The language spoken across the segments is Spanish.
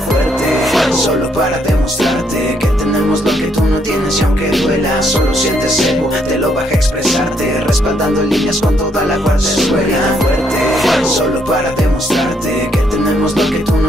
fuerte, solo para demostrarte que tenemos lo que tú no tienes y aunque duela, solo sientes ego, te lo baja a expresarte, respaldando líneas con toda la cuarta escuela. Fuerte, solo para demostrarte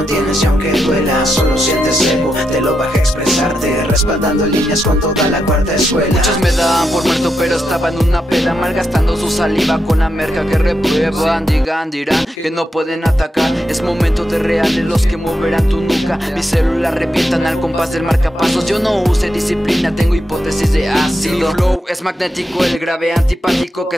no tienes y aunque duela, solo sientes ego, te lo baja a expresarte, respaldando líneas con toda la cuarta escuela. Muchos me daban por muerto, pero estaba en una peda, malgastando su saliva con la merca que reprueban. Digan, dirán que no pueden atacar. Es momento de reales los que moverán tu nuca. Mi celular repientan al compás del marcapasos. Yo no use disciplina, tengo hipótesis de ácido. Mi flow es magnético, el grave antipático que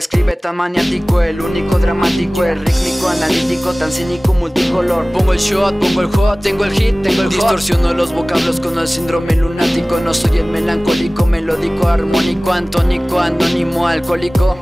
escribe tan maniático, el único dramático, el rítmico analítico, tan cínico, multicolor. Pongo el shot, pongo el hot, tengo el hit, tengo el hot. Distorsiono los vocablos con el síndrome lunático. No soy el melancólico, melódico, armónico, antónico, anónimo, alcohólico.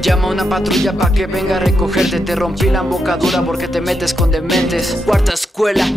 Llama a una patrulla pa' que venga a recogerte. Te rompí la embocadura porque te metes con dementes. Cuarta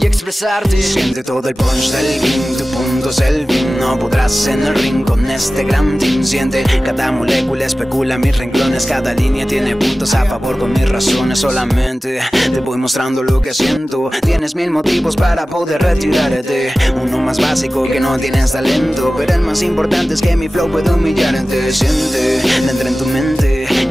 y expresarte. Siente todo el punch del game, tu punto es el fin No podrás en el ring con este gran team. Siente cada molécula, especula mis renglones. Cada línea tiene puntos a favor con mis razones. Solamente te voy mostrando lo que siento. Tienes mil motivos para poder retirarte. Uno más básico que no tienes talento. Pero el más importante es que mi flow puede humillarte. Siente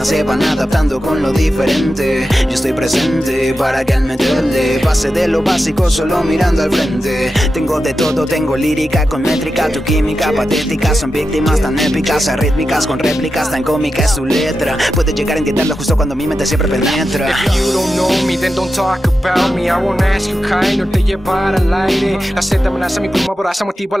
neuronas se van adaptando con lo diferente. Yo estoy presente para que al meterle Pase de lo básico solo mirando al frente. Tengo de todo, tengo lírica con métrica Tu química patética. Son víctimas tan épicas Arrítmicas con réplicas tan cómica es su letra. Puedes llegar a entenderlo justo cuando mi mente siempre penetra. If you don't know me, then don't talk about me. I won't ask you kind, no te llevar al aire. La sed amenaza mi pluma voraza, motiva a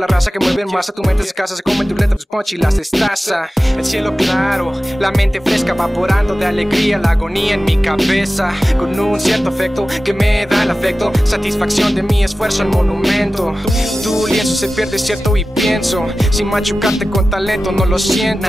la raza que mueve en masa Tu mente. Se casa, se come tu letra, tus punch y las destaza El cielo claro, la mente fresca evaporando de alegría La agonía en mi cabeza Con un cierto efecto que me da el afecto Satisfacción de mi esfuerzo en monumento. Tu lienzo se pierde cierto y pienso Sin machucarte con talento no lo siento.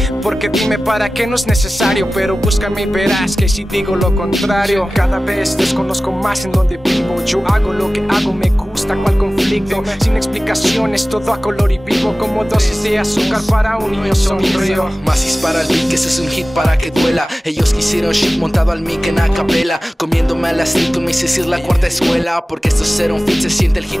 Porque dime para qué no es necesario Pero búscame y verás que si digo lo contrario Cada vez desconozco más en donde vivo. Yo hago lo que hago, me gusta cual conflicto. Sin explicaciones, todo a color y vivo Como dosis de azúcar para un niño sonrío Masis para el beat, que ese es un hit para que duela. Ellos quisieron shit montado al mic en acapela. Comiéndome a la street, tú me si es la cuarta escuela Porque esto será un fit, se siente el hit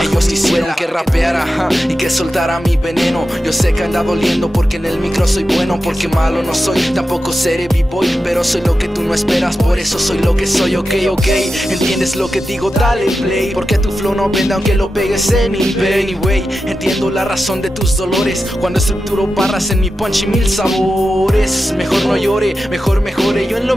Ellos quisieron que rapeara ajá, y que soltara mi veneno. Yo sé que anda doliendo porque en el micro soy bueno Porque malo no soy, tampoco seré b-boy Pero soy lo que tú no esperas, por eso soy lo que soy Ok, ok, entiendes lo que digo, dale play Porque tu flow no vende aunque lo pegues en eBay Anyway, entiendo la razón de tus dolores. Cuando estructuro barras en mi punch y mil sabores. Mejor no llore, mejor mejore. Yo en lo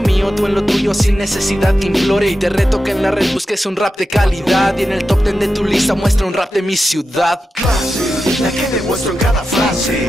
mío, tú en lo tuyo sin necesidad que implore Y te reto que en la red busques un rap de calidad. Y en el top ten de tu lista muestra un rap de mi ciudad. La que demuestro en cada frase.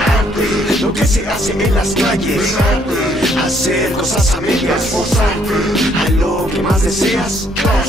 Lo que se hace en las calles, hacer cosas a medias, a lo que más deseas. Clase,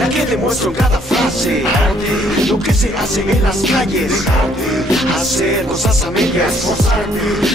la que demuestro en cada frase. Lo que se hace en las calles, hacer cosas a medias,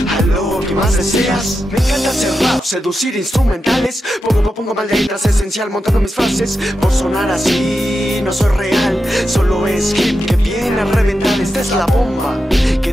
a lo que más deseas. Me encanta hacer rap, seducir instrumentales. Pongo, pongo mal letras, esencial montando mis frases. Por sonar así, no soy real, solo es hip que viene a reventar. Esta es la bomba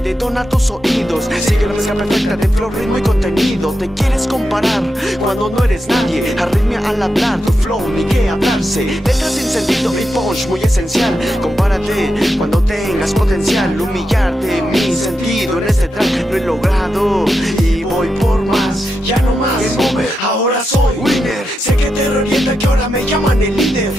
detona tus oídos. Sigue la mezcla perfecta de flow, ritmo y contenido. Te quieres comparar cuando no eres nadie. Arritmia al hablar, tu flow, ni que hablarse. Letras sin sentido y punch muy esencial. Compárate cuando tengas potencial. Humillarte, mi sentido en este track lo he logrado. Y voy por más, ya no más. Game ahora soy winner. Sé que te reorienta que ahora me llaman el líder.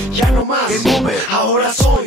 Ya no más. Game over, ahora soy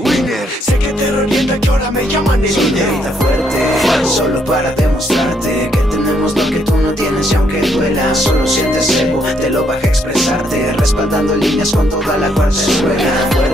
para demostrarte que tenemos lo que tú no tienes y aunque duela, solo sientes ego, te lo baja a expresarte, respaldando líneas con toda la escuela.